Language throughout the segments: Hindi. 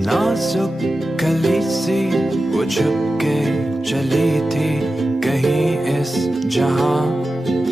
नाजुक कली सी वो छुप के चली थी कहीं इस जहाँ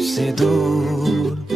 से दूर।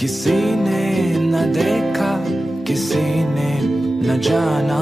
किसी ने न देखा, किसी ने न जाना,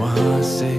वहाँ से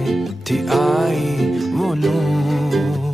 थी आई वो नूर।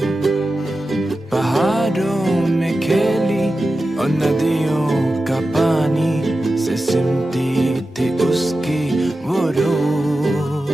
सिमटी थी उसकी वो रूह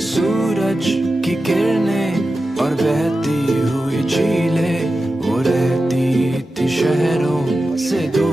सूरज की किरणें और बहती हुई झीलें, वो रहती थी शहरों से दूर।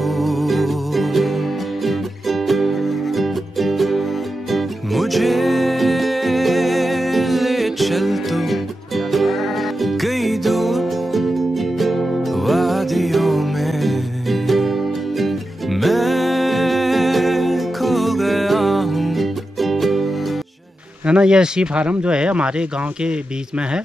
ना ये सी फार्म जो है हमारे गाँव के बीच में है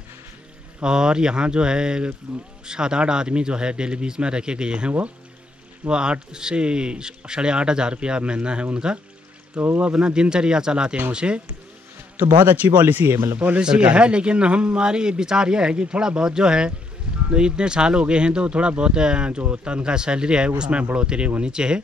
और यहाँ जो है सात आठ आदमी जो है डेली बीच में रखे गए हैं वो। वो आठ से साढ़े आठ हज़ार रुपया महीना है उनका। तो वो अपना दिनचर्या चलाते हैं उसे। तो बहुत अच्छी पॉलिसी है मतलब पॉलिसी है लेकिन हमारी विचार यह है कि थोड़ा बहुत जो है जो इतने साल हो गए हैं तो थोड़ा बहुत जो तनख्वाह सैलरी है उसमें हाँ। बढ़ोतरी होनी चाहिए।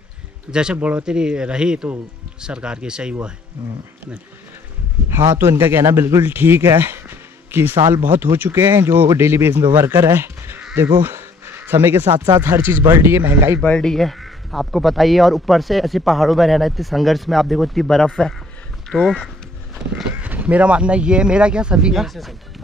जैसे बढ़ोतरी रही तो सरकार की सही वो है। हम्म। हाँ तो इनका कहना बिल्कुल ठीक है कि साल बहुत हो चुके हैं जो डेली बेस में वर्कर है। देखो समय के साथ साथ हर चीज़ बढ़ रही है महँगाई बढ़ रही है। आपको पता ही है और ऊपर से ऐसे पहाड़ों में रहना इतने संघर्ष में आप देखो इतनी बर्फ़ है। तो मेरा मानना ये है मेरा क्या सभी का?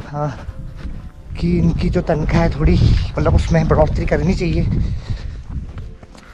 हाँ कि इनकी जो तनख्वाह है थोड़ी मतलब उसमें बढ़ोतरी करनी चाहिए।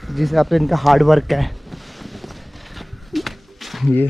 जिस हिसाब से इनका हार्ड वर्क है। ये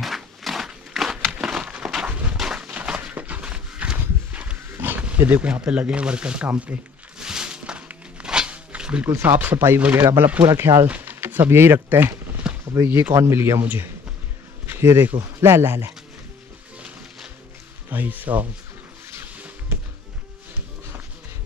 ये देखो यहाँ पे लगे हैं वर्कर काम पे। बिल्कुल साफ़ सफ़ाई वगैरह मतलब पूरा ख्याल सब यही रखते हैं। अबे ये कौन मिल गया मुझे? ये देखो, ला ला ला। भाई साहब।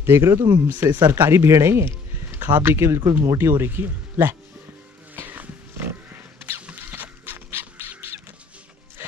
देख रहे हो तुम सरकारी भीड़ है? ये खा पी के बिल्कुल मोटी हो रही है। ला।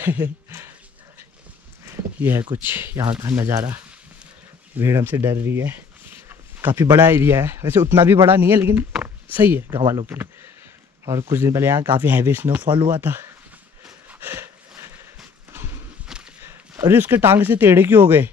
ये है कुछ यहाँ का नज़ारा। भीड़ हमसे डर रही है। काफ़ी बड़ा एरिया है। वैसे उतना भी बड़ा नहीं है लेकिन सही है गाँव वालों के लिए। और कुछ दिन पहले यहाँ काफ़ी हैवी स्नोफॉल हुआ था। अरे उसके टांग से टेढ़े क्यों हो गए?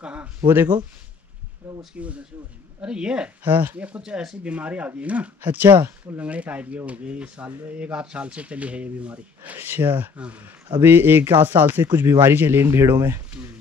कहाँ? वो देखो। अरे उसकी वजह से हो रही है। अरे ये? हाँ। ये कुछ ऐसी बीमारी आ गई ना? अच्छा। तो लंगड़े टाइप की हो गई। साल एक आध साल से चली है ये बीमारी। अच्छा। हाँ। अभी एक आध साल से कुछ बीमारी चली इन भेड़ों में।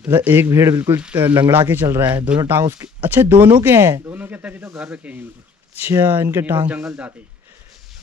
मतलब एक भेड़ बिल्कुल लंगड़ा के चल रहा है। दोनों टांग उसके अच्छा दोनों के हैं? दोनों के तभी तो घर रखे हैं इनको। अच्छा इनके टांग। जंगल जाते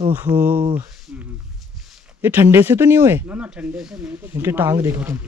ओहो। हम्म। ये ठंडे से तो नहीं हुए? ना ना ठंडे से नहीं तो इनके टांग देखो तुम।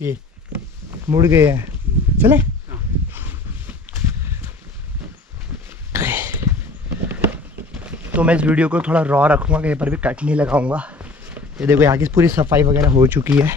ये। मुड़ गए हैं। चले। हाँ। तो मैं इस वीडियो को थोड़ा रॉ रखूँगा कहीं पर भी कट नहीं लगाऊँगा। ये देखो यहाँ की पूरी सफ़ाई वगैरह हो चुकी है।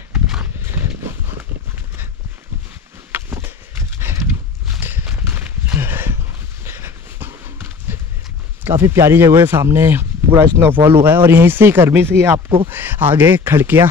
काफ़ी प्यारी जगह है, सामने पूरा स्नोफॉल हुआ है और यहीं से ही गर्मी से ही आपको आगे खड़किया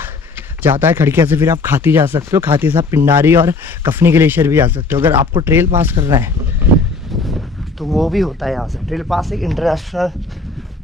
जाता है, खड़किया से फिर आप खाती जा सकते हो, खाती से आप पिंडारी और कफनी ग्लेशियर भी जा सकते हो। अगर आपको ट्रेल पास करना है तो वो भी होता है यहाँ से। ट्रेल पास एक इंटरनेशनल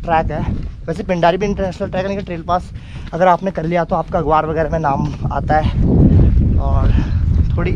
ट्रैक है। वैसे पिंडारी भी इंटरनेशनल ट्रैक है, लेकिन ट्रेल पास अगर आपने कर लिया तो आपका अखबार वगैरह में नाम आता है और थोड़ी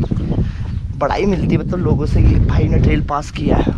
बड़ाई मिलती है। मतलब लोगों से कि भाई ने ट्रेल पास किया है।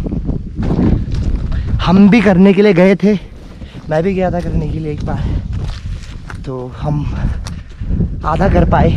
हम भी करने के लिए गए थे। मैं भी गया था करने के लिए एक बार। तो हम आधा कर पाए।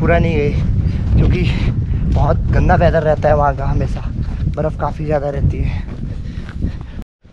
पूरा नहीं गए, क्योंकि बहुत गंदा वेदर रहता है वहाँ का हमेशा। बर्फ़ काफ़ी ज़्यादा रहती है।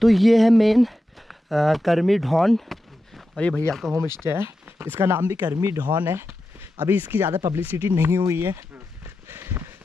तो ये है मेन करमी ढॉन। और ये भैया का होम स्टे है। इसका नाम भी करमी ढॉन है। अभी इसकी ज़्यादा पब्लिसिटी नहीं हुई है।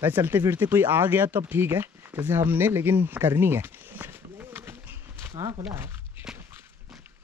वैसे चलते फिरते कोई आ गया तब ठीक है, जैसे हमने, लेकिन करनी है। हाँ खुला है।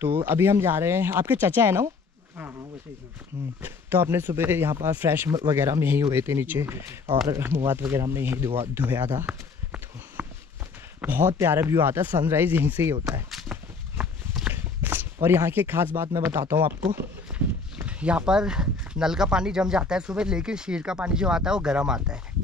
तो अभी हम जा रहे हैं। आपके चचा है ना वो? हाँ हाँ वैसे ही। हम्म, तो आपने सुबह यहाँ पर फ्रेश वगैरह हम यहीं हुए थे नीचे। और मुआत वगैरह हमने यहीं धोआ धोया था। तो बहुत प्यारा व्यू आता है। सनराइज़ यहीं से ही होता है। और यहाँ की खास बात मैं बताता हूँ आपको। यहाँ पर नल का पानी जम जाता है सुबह लेकिन शीर का पानी जो आता है वो गर्म आता है।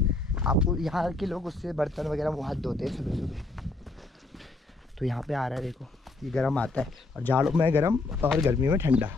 आपको यहाँ के लोग उससे बर्तन वगैरह वो हाथ धोते हैं सुबह सुबह तो यहाँ पे आ रहा है देखो ये गर्म आता है। और जाड़ों में गर्म और गर्मी में ठंडा।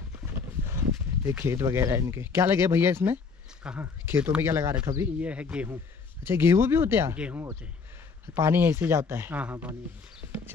ये खेत वगैरह है इनके। क्या लगे भैया इसमें? कहाँ? खेतों में क्या लगा रखा अभी? ये है गेहूँ। अच्छा गेहूँ भी होते हैं? गेहूँ होते हैं। पानी यहीं से जाता है? हाँ हाँ पानी।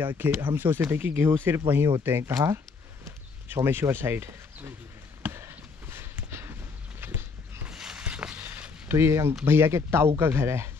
अच्छा हम सोचते थे कि गेहूँ सिर्फ़ वहीं होते हैं। कहाँ? सोमेश्वर साइड। तो ये भैया के ताऊ का घर है।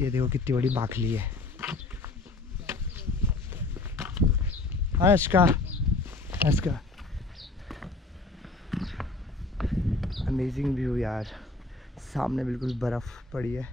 ये देखो कितनी बड़ी बाखली है। हाँ इसका अमेजिंग व्यू यार। सामने बिल्कुल बर्फ़ पड़ी है।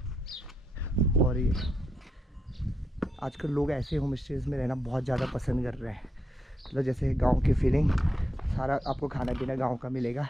और ये, आजकल लोग ऐसे होम स्टेज में रहना बहुत ज़्यादा पसंद कर रहे हैं। मतलब जैसे गाँव की फीलिंग सारा आपको खाना पीना गाँव का मिलेगा।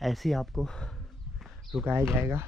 ऐसे ही आपको रुकाया जाएगा।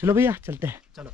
चलो भैया चलते हैं। चलो।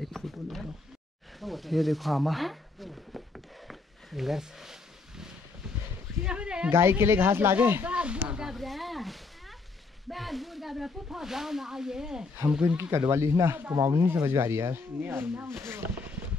एक फ़ोटो ले ये देखो आमा। गाय के लिए घास लागे। हमको इनकी कटवाली ना कुमाऊनी नहीं समझ में आ रही यार।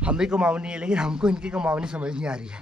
हम भी कुमाऊनी है लेकिन हमको इनकी कुमाऊनी समझ नहीं आ रही है।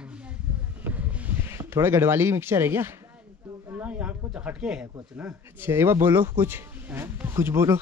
थोड़ा गढ़वाली मिक्सचर है क्या? ना यहाँ कुछ हटके है कुछ ना? अच्छा एक बार बोलो कुछ। हैं? कुछ बोलो।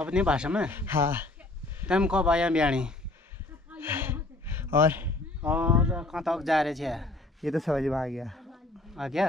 अपनी भाषा में? हाँ। तुम कब आया बिहानी और? और कहाँ तक जा रहे थे? ये तो समझ में आ गया। आ गया?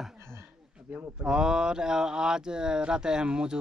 और आज रात हम मुझे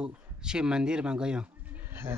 शिव मंदिर में गयो हाँ।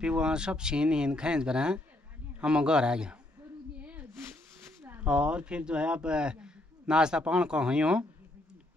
फिर वहाँ सब छीन हिन खेच कर हम घर आ गया और फिर जो है अब नाश्ता पान कहो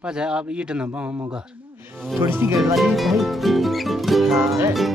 पाछ आप ईट ना पाओ मो घर थोड़ी सी गड़बड़ी है हाँ।